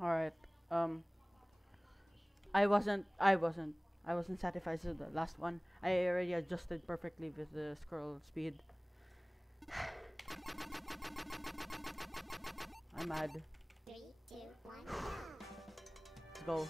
Alright. Um I wasn't I wasn't I wasn't satisfied with the last one. I already adjusted perfectly with the scroll speed. I'm mad. Three, two, one, Let's go.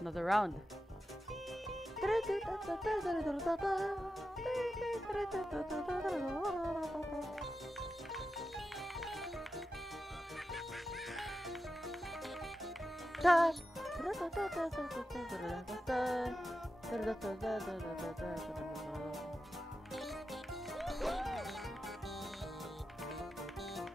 Another round.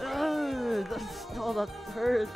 Ugh, that's all that hurts.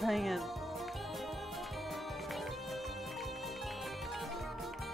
Dang it.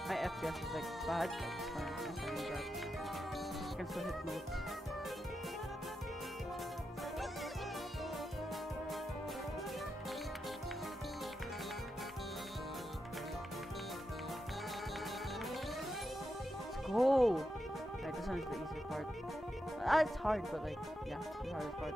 My FPS is like bad. It's fine. I'm fine with that. I can still hit notes. Go! Alright, this one's the easier part. Uh, it's hard, but like, yeah, it's the hardest part.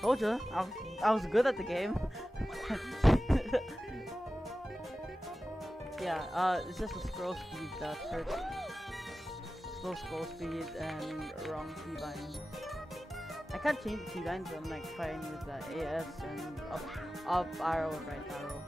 Told you, I was, I was good at the game. yeah, uh, it's just the scroll speed that hurts. Slow scroll speed and wrong keybind. I can't change the lines, I'm like fine with the AS and up, up arrow right arrow.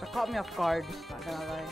That caught me off guard, not gonna lie.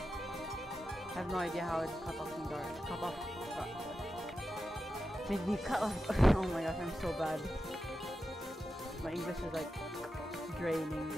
I have no idea how it cut off me guard. Cut off. Made me cut off. oh my gosh, I'm so bad. My English is like draining.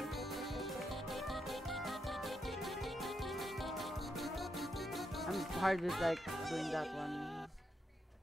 I'm hard with like doing that one.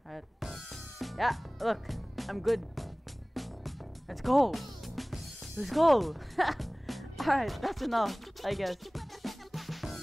Alright. Yeah, look, I'm good. Let's go. Let's go. Alright, that's enough, I guess.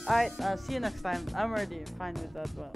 Alright, uh, see you next time. I'm already fine with that one.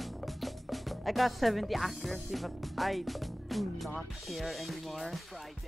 I got 70 accuracy, but I do not care anymore.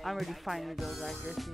I'm already fine with those accuracy.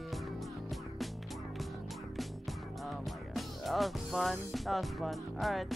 Oh my god. That was fun. That was fun. Alright.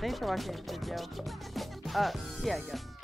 Thanks for watching this video. Uh, ya, I guess.